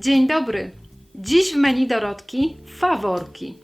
Dzień dobry. Dziś w menu Dorotki faworki.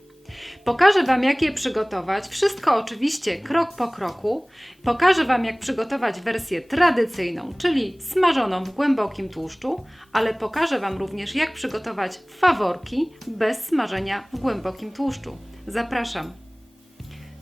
Pokażę Wam, jak je przygotować. Wszystko oczywiście krok po kroku. Pokażę Wam, jak przygotować wersję tradycyjną, czyli smażoną w głębokim tłuszczu, ale pokażę Wam również, jak przygotować faworki bez smażenia w głębokim tłuszczu. Zapraszam.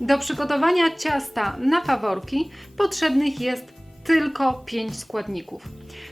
Do przygotowania ciasta na faworki potrzebnych jest tylko 5 składników.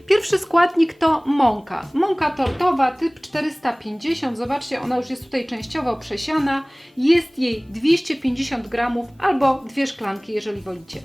Pierwszy składnik to mąka. Mąka tortowa typ 450. Zobaczcie, ona już jest tutaj częściowo przesiana. Jest jej 250 gramów albo dwie szklanki, jeżeli wolicie.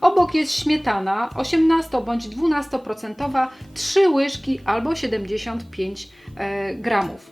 Obok jest śmietana 18 bądź 12%, 3 łyżki albo 75 e, gramów.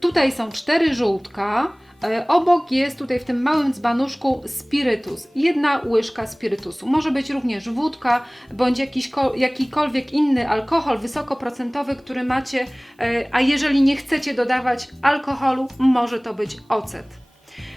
Tutaj są cztery żółtka. E, Obok jest tutaj w tym małym dzbanuszku spirytus. Jedna łyżka spirytusu. Może być również wódka bądź jakiś, ko- jakikolwiek inny alkohol wysokoprocentowy, który macie, e, a jeżeli nie chcecie dodawać alkoholu, może to być ocet.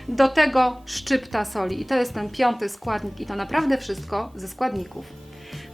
Do tego szczypta soli i to jest ten piąty składnik i to naprawdę wszystko ze składników.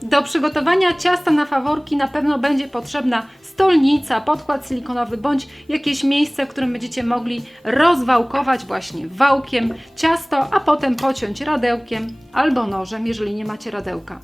Do przygotowania ciasta na faworki na pewno będzie potrzebna stolnica, podkład silikonowy bądź jakieś miejsce, w którym będziecie mogli rozwałkować właśnie wałkiem ciasto, a potem pociąć radełkiem albo nożem, jeżeli nie macie radełka.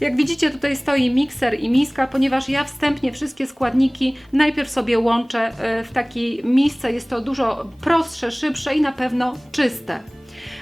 Jak widzicie, tutaj stoi mikser i miska, ponieważ ja wstępnie wszystkie składniki najpierw sobie łączę e, w takie miejsce. Jest to dużo prostsze, szybsze i na pewno czyste.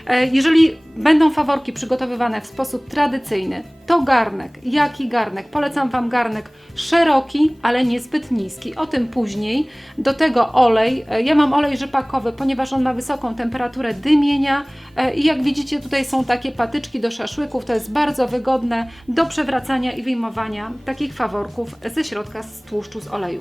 E, Jeżeli będą faworki przygotowywane w sposób tradycyjny, to garnek. Jaki garnek? Polecam Wam garnek szeroki, ale niezbyt niski. O tym później. Do tego olej. E, Ja mam olej rzepakowy, ponieważ on ma wysoką temperaturę dymienia E, i jak widzicie tutaj są takie patyczki do szaszłyków. To jest bardzo wygodne do przewracania i wyjmowania takich faworków ze środka z tłuszczu z oleju.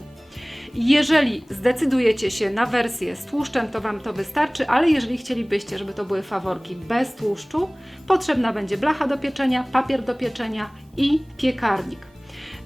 Jeżeli zdecydujecie się na wersję z tłuszczem, to Wam to wystarczy, ale jeżeli chcielibyście, żeby to były faworki bez tłuszczu, potrzebna będzie blacha do pieczenia, papier do pieczenia i piekarnik.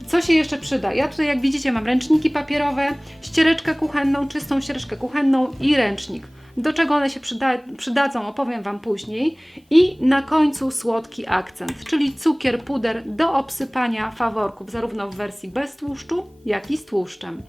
Co się jeszcze przyda? Ja tutaj, jak widzicie, mam ręczniki papierowe, ściereczkę kuchenną, czystą ściereczkę kuchenną i ręcznik. Do czego one się przyda przydadzą, opowiem Wam później. I na końcu słodki akcent, czyli cukier, puder do obsypania faworków, zarówno w wersji bez tłuszczu, jak i z tłuszczem.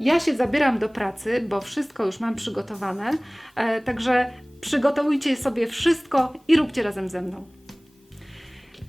Ja się zabieram do pracy, bo wszystko już mam przygotowane, e, także przygotowujcie sobie wszystko i róbcie razem ze mną.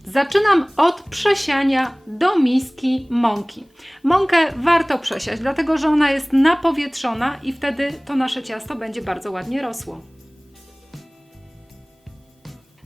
Zaczynam od przesiania do miski mąki. Mąkę warto przesiać, dlatego że ona jest napowietrzona i wtedy to nasze ciasto będzie bardzo ładnie rosło.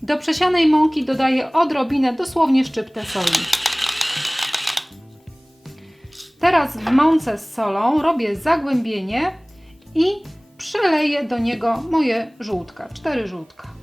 Do przesianej mąki dodaję odrobinę, dosłownie szczyptę soli. Teraz w mące z solą robię zagłębienie i przeleję do niego moje żółtka, cztery żółtka.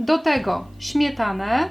Do tego śmietanę.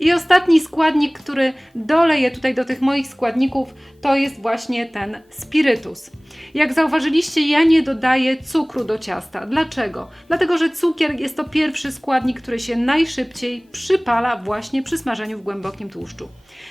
I ostatni składnik, który doleję tutaj do tych moich składników, to jest właśnie ten spirytus. Jak zauważyliście, ja nie dodaję cukru do ciasta. Dlaczego? Dlatego, że cukier jest to pierwszy składnik, który się najszybciej przypala właśnie przy smażeniu w głębokim tłuszczu.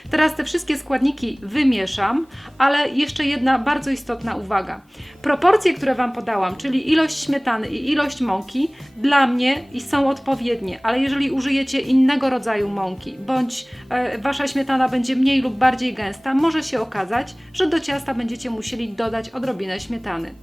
Teraz te wszystkie składniki wymieszam, ale jeszcze jedna bardzo istotna uwaga. Proporcje, które Wam podałam, czyli ilość śmietany i ilość mąki, dla mnie są odpowiednie, ale jeżeli użyjecie innego rodzaju mąki, bądź e, Wasza śmietana będzie mniej lub bardziej gęsta, może się okazać, że do ciasta będziecie musieli dodać odrobinę śmietany.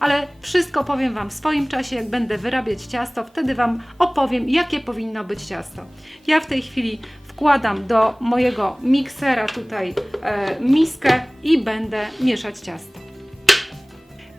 Ale wszystko powiem Wam w swoim czasie, jak będę wyrabiać ciasto, wtedy Wam opowiem, jakie powinno być ciasto. Ja w tej chwili wkładam do mojego miksera tutaj e, miskę i będę mieszać ciasto.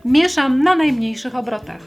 Mieszam na najmniejszych obrotach.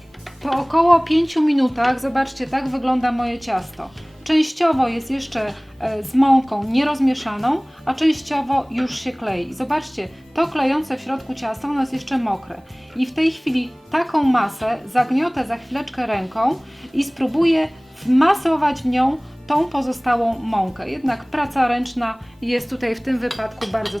Po około 5 minutach, zobaczcie, tak wygląda moje ciasto. Częściowo jest jeszcze e, z mąką nierozmieszaną, a częściowo już się klei. Zobaczcie, to klejące w środku ciasto, ono jest jeszcze mokre. I w tej chwili taką masę zagniotę za chwileczkę ręką i spróbuję wmasować w nią tą pozostałą mąkę. Jednak praca ręczna jest tutaj w tym wypadku bardzo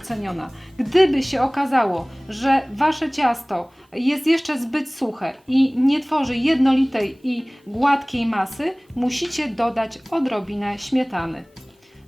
ceniona. Gdyby się okazało, że Wasze ciasto jest jeszcze zbyt suche i nie tworzy jednolitej i gładkiej masy, musicie dodać odrobinę śmietany.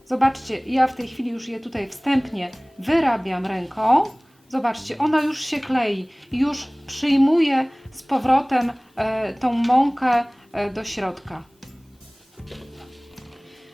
Zobaczcie, ja w tej chwili już je tutaj wstępnie wyrabiam ręką, Zobaczcie, ono już się klei, już przyjmuje z powrotem e, tą mąkę e, do środka.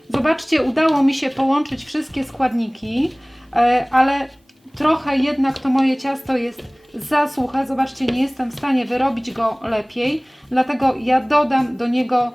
Zobaczcie, udało mi się połączyć wszystkie składniki, e, ale trochę jednak to moje ciasto jest za suche. Zobaczcie, nie jestem w stanie wyrobić go lepiej, dlatego ja dodam do niego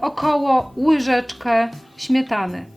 około łyżeczkę śmietany.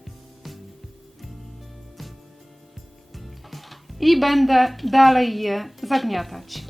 I będę dalej je zagniatać.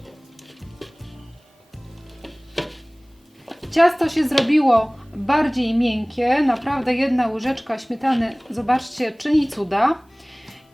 Ciasto się zrobiło bardziej miękkie, naprawdę jedna łyżeczka śmietany, zobaczcie, czyni cuda.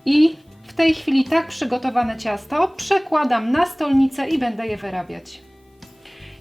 I w tej chwili tak przygotowane ciasto przekładam na stolnicę i będę je wyrabiać.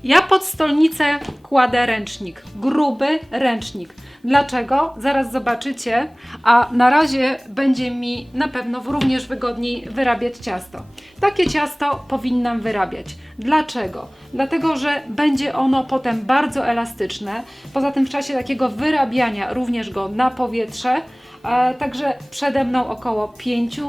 Ja pod stolnicę kładę ręcznik, gruby ręcznik. Dlaczego? Zaraz zobaczycie, a na razie będzie mi na pewno również wygodniej wyrabiać ciasto. Takie ciasto powinnam wyrabiać. Dlaczego? Dlatego, że będzie ono potem bardzo elastyczne. Poza tym w czasie takiego wyrabiania również go na powietrze. E, także przede mną około 5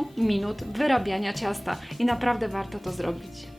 minut wyrabiania ciasta i naprawdę warto to zrobić.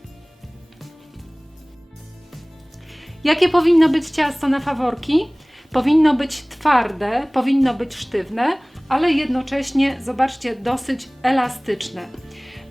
Jakie powinno być ciasto na faworki? Powinno być twarde, powinno być sztywne, ale jednocześnie, zobaczcie, dosyć elastyczne.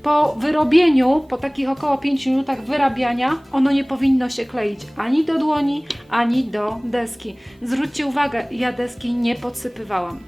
Po wyrobieniu, po takich około 5 minutach wyrabiania, ono nie powinno się kleić ani do dłoni, ani do deski. Zwróćcie uwagę, ja deski nie podsypywałam.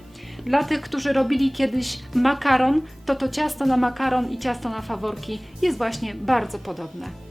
Dla tych, którzy robili kiedyś makaron, to to ciasto na makaron i ciasto na faworki jest właśnie bardzo podobne.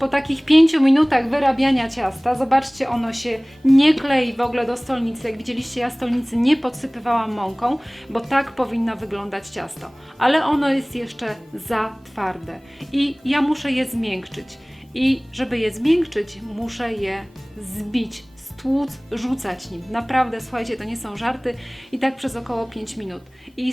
Po takich 5 minutach wyrabiania ciasta, zobaczcie, ono się nie klei w ogóle do stolnicy. Jak widzieliście, ja stolnicy nie podsypywałam mąką, bo tak powinno wyglądać ciasto. Ale ono jest jeszcze za twarde i ja muszę je zmiękczyć. I żeby je zmiękczyć, muszę je zbić, stłuc, rzucać nim. Naprawdę, słuchajcie, to nie są żarty i tak przez około 5 minut. I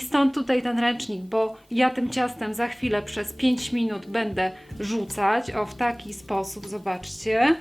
stąd tutaj ten ręcznik, bo ja tym ciastem za chwilę przez 5 minut będę rzucać. O, w taki sposób, zobaczcie.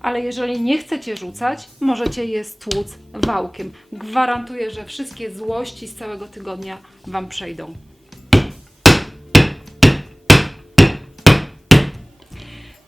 Ale jeżeli nie chcecie rzucać, możecie je stłuc wałkiem. Gwarantuję, że wszystkie złości z całego tygodnia Wam przejdą.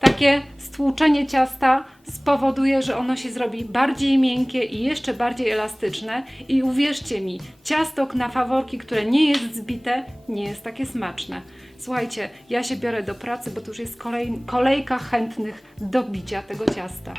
Takie stłuczenie ciasta spowoduje, że ono się zrobi bardziej miękkie i jeszcze bardziej elastyczne. I uwierzcie mi, ciasto na faworki, które nie jest zbite, nie jest takie smaczne. Słuchajcie, ja się biorę do pracy, bo to już jest kolej, kolejka chętnych do bicia tego ciasta.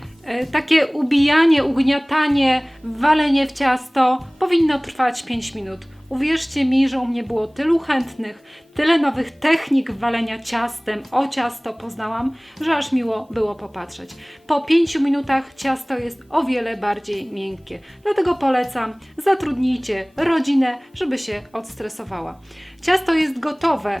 E, Takie ubijanie, ugniatanie, walenie w ciasto powinno trwać 5 minut. Uwierzcie mi, że u mnie było tylu chętnych, tyle nowych technik walenia ciastem, o ciasto poznałam, że aż miło było popatrzeć. Po 5 minutach ciasto jest o wiele bardziej miękkie. Dlatego polecam, zatrudnijcie rodzinę, żeby się odstresowała. Ciasto jest gotowe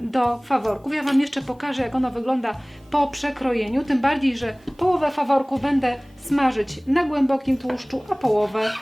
do faworków. Ja Wam jeszcze pokażę, jak ono wygląda po przekrojeniu. Tym bardziej, że połowę faworku będę smażyć na głębokim tłuszczu, a połowę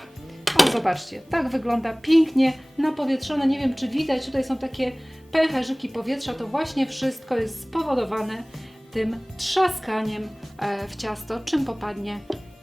o, zobaczcie, tak wygląda pięknie napowietrzone. Nie wiem, czy widać, tutaj są takie pęcherzyki powietrza. To właśnie wszystko jest spowodowane tym trzaskaniem e, w ciasto, czym popadnie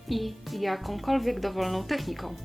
i jakąkolwiek dowolną techniką.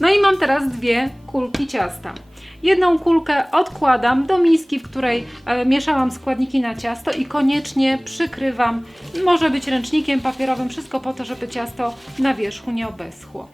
No i mam teraz dwie kulki ciasta. Jedną kulkę odkładam do miski, w której e, mieszałam składniki na ciasto i koniecznie przykrywam, może być ręcznikiem papierowym, wszystko po to, żeby ciasto na wierzchu nie obeschło.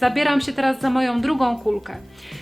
Zabieram się teraz za moją drugą kulkę.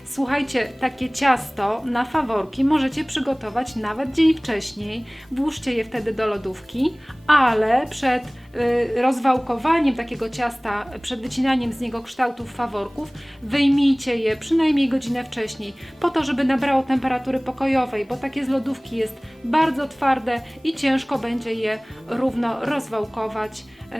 Słuchajcie, takie ciasto na faworki możecie przygotować nawet dzień wcześniej. Włóżcie je wtedy do lodówki, ale przed y, rozwałkowaniem takiego ciasta, przed wycinaniem z niego kształtów faworków, wyjmijcie je przynajmniej godzinę wcześniej, po to, żeby nabrało temperatury pokojowej, bo takie z lodówki jest bardzo twarde i ciężko będzie je równo rozwałkować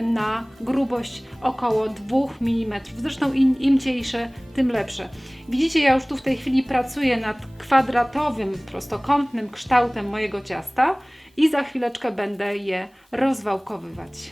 na grubość około 2 mm. Zresztą im, im tym lepsze. Widzicie, ja już tu w tej chwili pracuję nad kwadratowym, prostokątnym kształtem mojego ciasta i za chwileczkę będę je rozwałkowywać.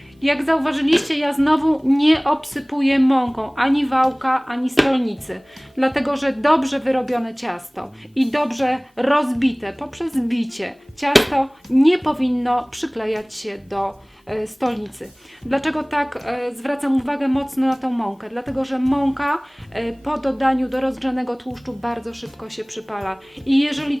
Jak zauważyliście, ja znowu nie obsypuję mąką ani wałka, ani stolnicy, dlatego że dobrze wyrobione ciasto i dobrze rozbite poprzez bicie ciasto nie powinno przyklejać się do stolnicy. Dlaczego tak e, zwracam uwagę mocno na tą mąkę? Dlatego, że mąka e, po dodaniu do rozgrzanego tłuszczu bardzo szybko się przypala i jeżeli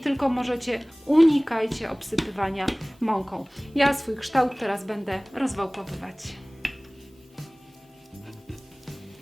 tylko możecie, unikajcie obsypywania mąką. Ja swój kształt teraz będę rozwałkowywać.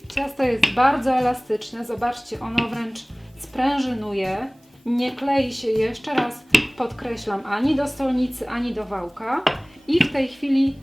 Ciasto jest bardzo elastyczne, zobaczcie, ono wręcz sprężynuje, nie klei się jeszcze raz, podkreślam, ani do stolnicy, ani do wałka i w tej chwili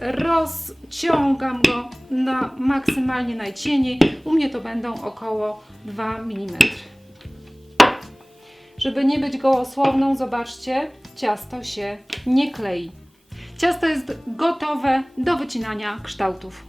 rozciągam go na maksymalnie najcieniej, u mnie to będą około 2 mm. Żeby nie być gołosłowną, zobaczcie, ciasto się nie klei. Ciasto jest gotowe do wycinania kształtów.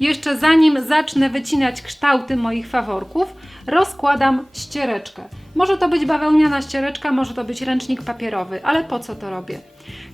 Jeszcze zanim zacznę wycinać kształty moich faworków, rozkładam ściereczkę. Może to być bawełniana ściereczka, może to być ręcznik papierowy, ale po co to robię?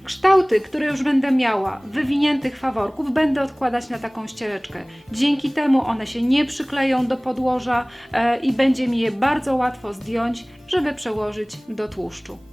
Kształty, które już będę miała, wywiniętych faworków, będę odkładać na taką ściereczkę. Dzięki temu one się nie przykleją do podłoża e, i będzie mi je bardzo łatwo zdjąć, żeby przełożyć do tłuszczu.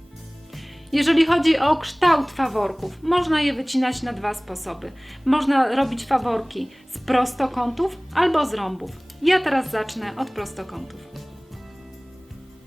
Jeżeli chodzi o kształt faworków, można je wycinać na dwa sposoby. Można robić faworki z prostokątów albo z rąbów. Ja teraz zacznę od prostokątów.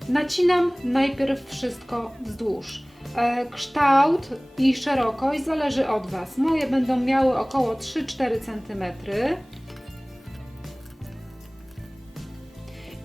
Nacinam najpierw wszystko wzdłuż. E, Kształt i szerokość zależy od Was. Moje będą miały około 3-4 cm.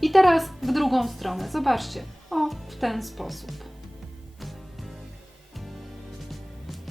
I teraz w drugą stronę. Zobaczcie. O, w ten sposób.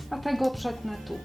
A tego przetnę tu.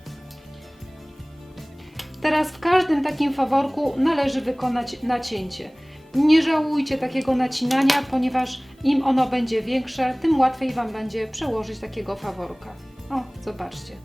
Teraz w każdym takim faworku należy wykonać nacięcie. Nie żałujcie takiego nacinania, ponieważ im ono będzie większe, tym łatwiej Wam będzie przełożyć takiego faworka. O, zobaczcie.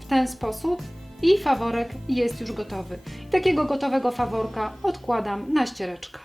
W ten sposób i faworek jest już gotowy. Takiego gotowego faworka odkładam na ściereczkę.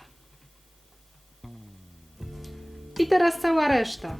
I teraz cała reszta.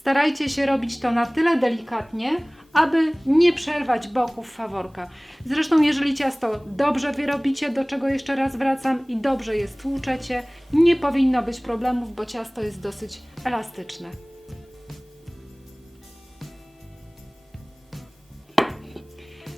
Starajcie się robić to na tyle delikatnie, aby nie przerwać boków faworka. Zresztą, jeżeli ciasto dobrze wyrobicie, do czego jeszcze raz wracam, i dobrze je stłuczecie, nie powinno być problemów, bo ciasto jest dosyć elastyczne.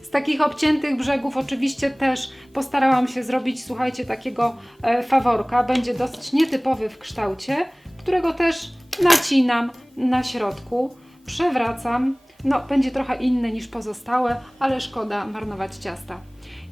Z takich obciętych brzegów oczywiście też postarałam się zrobić, słuchajcie, takiego e, faworka. Będzie dosyć nietypowy w kształcie, którego też nacinam na środku, przewracam. No, będzie trochę inny niż pozostałe, ale szkoda marnować ciasta.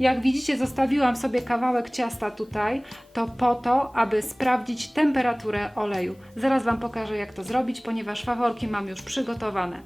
Jak widzicie, zostawiłam sobie kawałek ciasta tutaj, to po to, aby sprawdzić temperaturę oleju. Zaraz Wam pokażę, jak to zrobić, ponieważ faworki mam już przygotowane.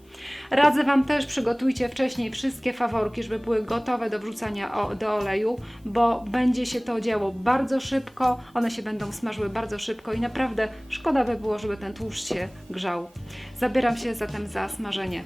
Radzę Wam też przygotujcie wcześniej wszystkie faworki, żeby były gotowe do wrzucania o, do oleju, bo będzie się to działo bardzo szybko, one się będą smażyły bardzo szybko i naprawdę szkoda by było, żeby ten tłuszcz się grzał. Zabieram się zatem za smażenie.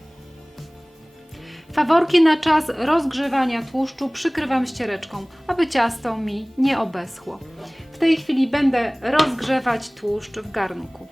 Faworki na czas rozgrzewania tłuszczu przykrywam ściereczką, aby ciasto mi nie obeschło. W tej chwili będę rozgrzewać tłuszcz w garnku.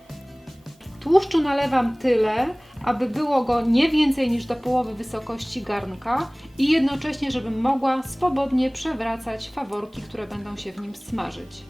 Tłuszczu nalewam tyle, aby było go nie więcej niż do połowy wysokości garnka i jednocześnie, żebym mogła swobodnie przewracać faworki, które będą się w nim smażyć.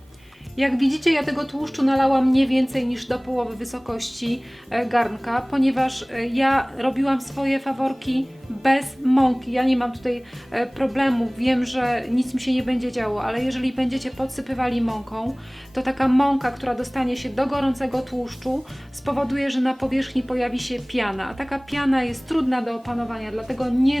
Jak widzicie, ja tego tłuszczu nalałam nie więcej niż do połowy wysokości e, garnka, ponieważ e, ja robiłam swoje faworki bez mąki. Ja nie mam tutaj e, problemu. Wiem, że nic mi się nie będzie działo, ale jeżeli będziecie podsypywali mąką, to taka mąka, która dostanie się do gorącego tłuszczu, spowoduje, że na powierzchni pojawi się piana. A taka piana jest trudna do opanowania, dlatego nie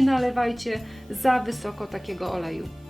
nalewajcie za wysoko takiego oleju.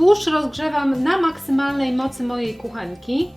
Tłuszcz rozgrzewam na maksymalnej mocy mojej kuchenki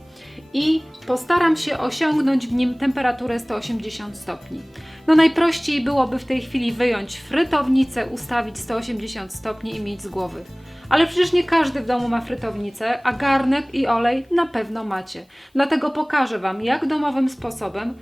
i postaram się osiągnąć w nim temperaturę 180 stopni. No najprościej byłoby w tej chwili wyjąć frytownicę, ustawić 180 stopni i mieć z głowy. Ale przecież nie każdy w domu ma frytownicę, a garnek i olej na pewno macie. Dlatego pokażę Wam, jak domowym sposobem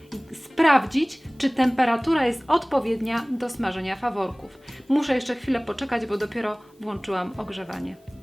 sprawdzić, czy temperatura jest odpowiednia do smażenia faworków. Muszę jeszcze chwilę poczekać, bo dopiero włączyłam ogrzewanie.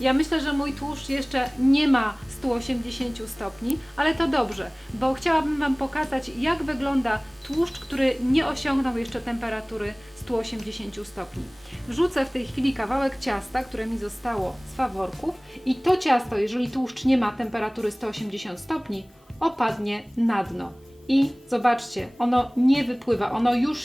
Ja myślę, że mój tłuszcz jeszcze nie ma 180 stopni, ale to dobrze, bo chciałabym Wam pokazać, jak wygląda tłuszcz, który nie osiągnął jeszcze temperatury 180 stopni. Wrzucę w tej chwili kawałek ciasta, które mi zostało z faworków i to ciasto, jeżeli tłuszcz nie ma temperatury 180 stopni, opadnie na dno. I zobaczcie, ono nie wypływa, ono już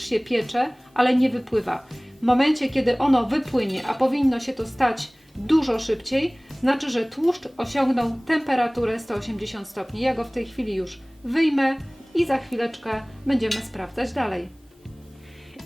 się piecze, ale nie wypływa. W momencie, kiedy ono wypłynie, a powinno się to stać dużo szybciej, znaczy, że tłuszcz osiągnął temperaturę 180 stopni. Ja go w tej chwili już wyjmę i za chwileczkę będziemy sprawdzać dalej.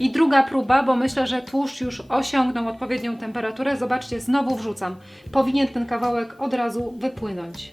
I druga próba, bo myślę, że tłuszcz już osiągnął odpowiednią temperaturę. Zobaczcie, znowu wrzucam. Powinien ten kawałek od razu wypłynąć.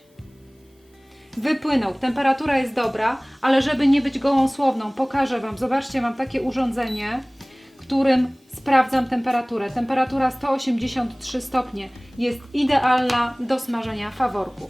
Wypłynął. Temperatura jest dobra, ale żeby nie być gołąsłowną, pokażę Wam. Zobaczcie, mam takie urządzenie, którym sprawdzam temperaturę. Temperatura 183 stopnie jest idealna do smażenia faworków.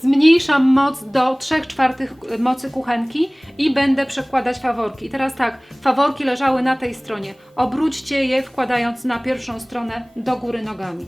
Zmniejszam moc do 3 czwartych mocy kuchenki i będę przekładać faworki. I teraz tak, faworki leżały na tej stronie. Obróćcie je wkładając na pierwszą stronę do góry nogami.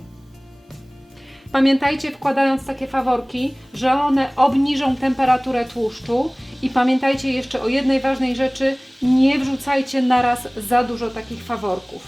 Pamiętajcie, wkładając takie faworki, że one obniżą temperaturę tłuszczu i pamiętajcie jeszcze o jednej ważnej rzeczy, nie wrzucajcie naraz za dużo takich faworków.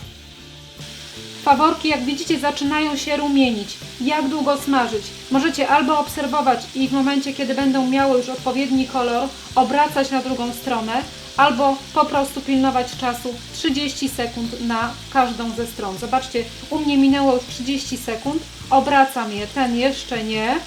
Faworki, jak widzicie, zaczynają się rumienić. Jak długo smażyć? Możecie albo obserwować i w momencie, kiedy będą miały już odpowiedni kolor, obracać na drugą stronę, albo po prostu pilnować czasu 30 sekund na każdą ze stron. Zobaczcie, u mnie minęło już 30 sekund, obracam je, ten jeszcze nie,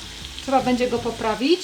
trzeba będzie go poprawić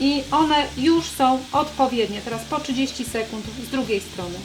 i one już są odpowiednie. Teraz po 30 sekund z drugiej strony.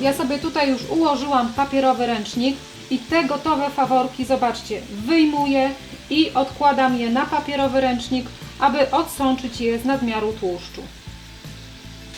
Ja sobie tutaj już ułożyłam papierowy ręcznik i te gotowe faworki, zobaczcie, wyjmuję i odkładam je na papierowy ręcznik, aby odsączyć je z nadmiaru tłuszczu.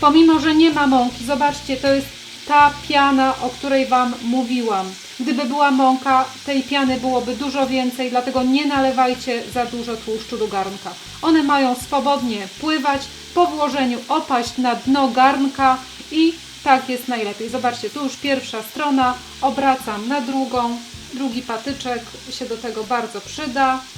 Pomimo, że nie ma mąki, zobaczcie, to jest ta piana, o której Wam mówiłam. Gdyby była mąka, tej piany byłoby dużo więcej, dlatego nie nalewajcie za dużo tłuszczu do garnka. One mają swobodnie pływać, po włożeniu opaść na dno garnka i tak jest najlepiej. Zobaczcie, tu już pierwsza strona, obracam na drugą, drugi patyczek się do tego bardzo przyda.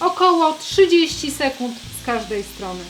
Około 30 sekund z każdej strony.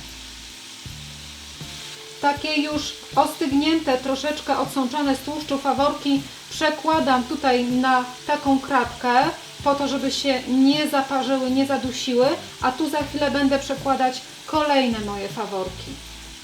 Takie już ostygnięte, troszeczkę odsączone z tłuszczu faworki przekładam tutaj na taką kratkę, po to, żeby się nie zaparzyły, nie zadusiły, a tu za chwilę będę przekładać kolejne moje faworki.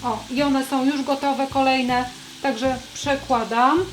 O, i one są już gotowe, kolejne, także przekładam.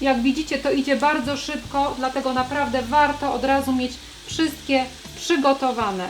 Jak widzicie, to idzie bardzo szybko, dlatego naprawdę warto od razu mieć wszystkie przygotowane.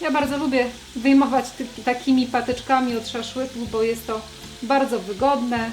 Ja bardzo lubię wyjmować takimi patyczkami od szaszłyków, bo jest to bardzo wygodne.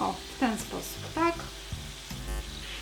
O, w ten sposób, tak?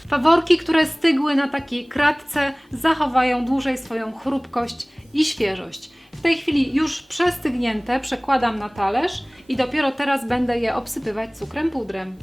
Faworki, które stygły na takiej kratce, zachowają dłużej swoją chrupkość i świeżość. W tej chwili już przestygnięte przekładam na talerz i dopiero teraz będę je obsypywać cukrem pudrem.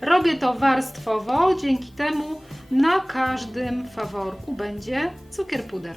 Robię to warstwowo, dzięki temu na każdym faworku będzie cukier puder.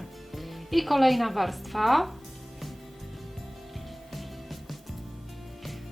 I kolejna warstwa.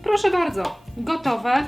Proszę bardzo, gotowe.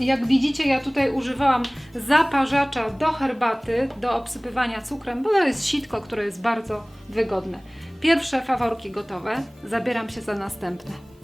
Jak widzicie, ja tutaj używałam zaparzacza do herbaty, do obsypywania cukrem, bo to jest sitko, które jest bardzo wygodne. Pierwsze faworki gotowe, zabieram się za następne.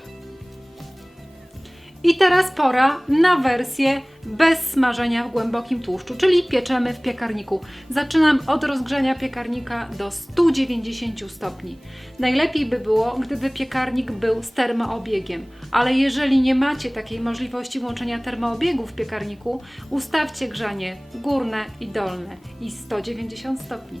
I teraz pora na wersję bez smażenia w głębokim tłuszczu, czyli pieczemy w piekarniku. Zaczynam od rozgrzania piekarnika do 190 stopni. Najlepiej by było, gdyby piekarnik był z termoobiegiem, ale jeżeli nie macie takiej możliwości włączenia termoobiegu w piekarniku, ustawcie grzanie górne i dolne i 190 stopni.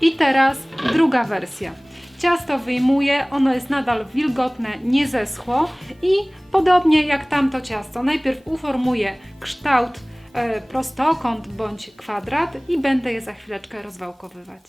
I teraz druga wersja. Ciasto wyjmuję, ono jest nadal wilgotne, nie zeschło i podobnie jak tamto ciasto, najpierw uformuję kształt e, prostokąt bądź kwadrat i będę je za chwileczkę rozwałkowywać.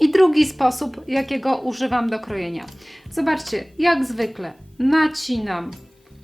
I drugi sposób, jakiego używam do krojenia. Zobaczcie, jak zwykle nacinam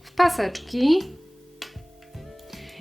w paseczki.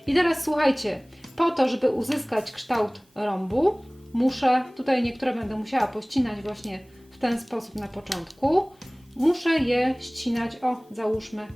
I teraz słuchajcie, po to, żeby uzyskać kształt rąbu, muszę, tutaj niektóre będę musiała pościnać właśnie ten sposób na początku. muszę je ścinać, o załóżmy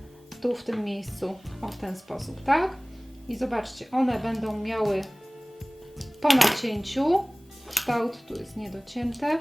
tu w tym miejscu, o w ten sposób, tak? I zobaczcie, one będą miały po nacięciu kształt, tu jest niedocięte,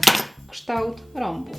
kształt rąbu.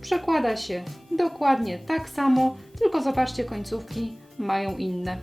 Przekłada się dokładnie tak samo, tylko zobaczcie, końcówki mają inne.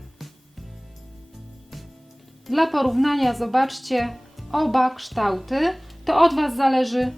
Dla porównania zobaczcie oba kształty. To od Was zależy,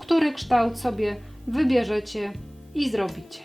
który kształt sobie wybierzecie i zrobicie.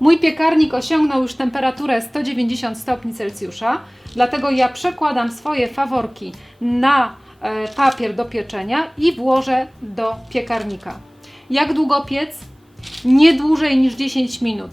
Mój piekarnik osiągnął już temperaturę 190 stopni Celsjusza, dlatego ja przekładam swoje faworki na e, papier do pieczenia i włożę do piekarnika. Jak długo piec? Nie dłużej niż 10 minut.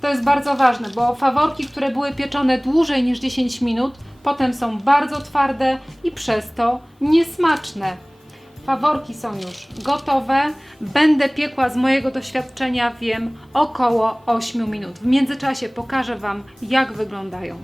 To jest bardzo ważne, bo faworki, które były pieczone dłużej niż 10 minut, potem są bardzo twarde i przez to niesmaczne. Faworki są już gotowe. Będę piekła z mojego doświadczenia, wiem, około 8 minut. W międzyczasie pokażę Wam, jak wyglądają.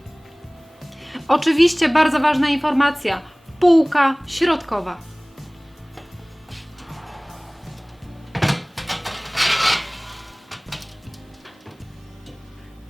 Oczywiście bardzo ważna informacja: półka środkowa.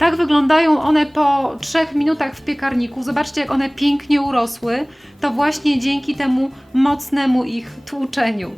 Tak wyglądają one po 3 minutach w piekarniku. Zobaczcie, jak one pięknie urosły. To właśnie dzięki temu mocnemu ich tłuczeniu.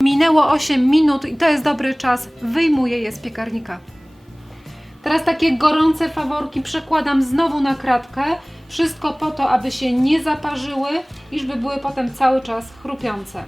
Minęło 8 minut i to jest dobry czas. Wyjmuję je z piekarnika. Teraz takie gorące faworki przekładam znowu na kratkę. Wszystko po to, aby się nie zaparzyły i żeby były potem cały czas chrupiące.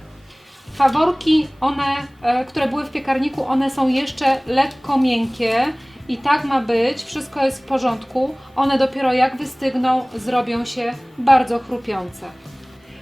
Faworki, one, e, które były w piekarniku, one są jeszcze lekko miękkie i tak ma być. Wszystko jest w porządku. One dopiero jak wystygną, zrobią się bardzo chrupiące.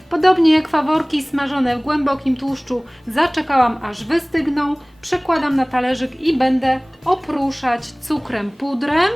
Podobnie jak faworki smażone w głębokim tłuszczu, zaczekałam aż wystygną, przekładam na talerzyk i będę opruszać cukrem pudrem,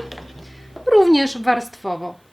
również warstwowo.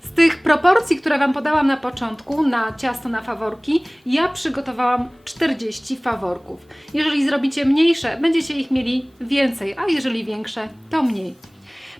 Z tych proporcji, które Wam podałam na początku, na ciasto na faworki, ja przygotowałam 40 faworków. Jeżeli zrobicie mniejsze, będziecie ich mieli więcej, a jeżeli większe, to mniej.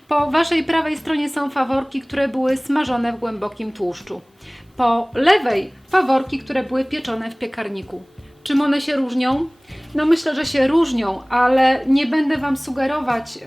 Po Waszej prawej stronie są faworki, które były smażone w głębokim tłuszczu. Po lewej faworki, które były pieczone w piekarniku. Czym one się różnią? No myślę, że się różnią, ale nie będę Wam sugerować, e,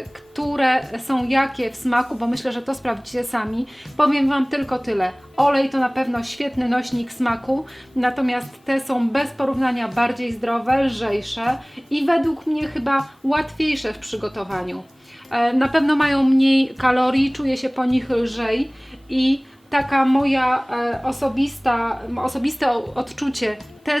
które są jakie w smaku, bo myślę, że to sprawdzicie sami. Powiem Wam tylko tyle. Olej to na pewno świetny nośnik smaku, natomiast te są bez porównania bardziej zdrowe, lżejsze i według mnie chyba łatwiejsze w przygotowaniu. E, Na pewno mają mniej kalorii, czuję się po nich lżej i taka moja e, osobista, osobiste odczucie, te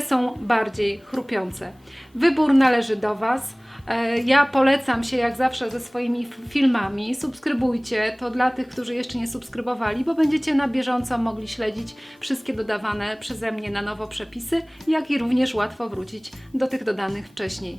są bardziej chrupiące. Wybór należy do Was. E, Ja polecam się jak zawsze ze swoimi filmami. Subskrybujcie to dla tych, którzy jeszcze nie subskrybowali, bo będziecie na bieżąco mogli śledzić wszystkie dodawane przeze mnie na nowo przepisy, jak i również łatwo wrócić do tych dodanych wcześniej.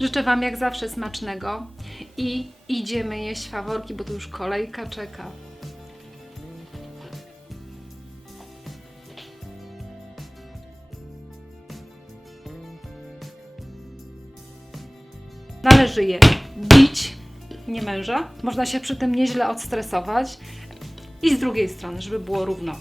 Życzę Wam jak zawsze smacznego i idziemy jeść faworki, bo tu już kolejka czeka. Należy je bić, nie męża. Można się przy tym nieźle odstresować. I z drugiej strony, żeby było równo.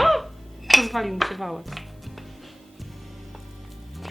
O! Rozwalił mi się wałek.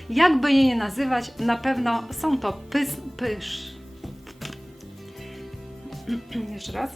Jakby je nie nazywać, na pewno są to pys, pysz. Jeszcze raz.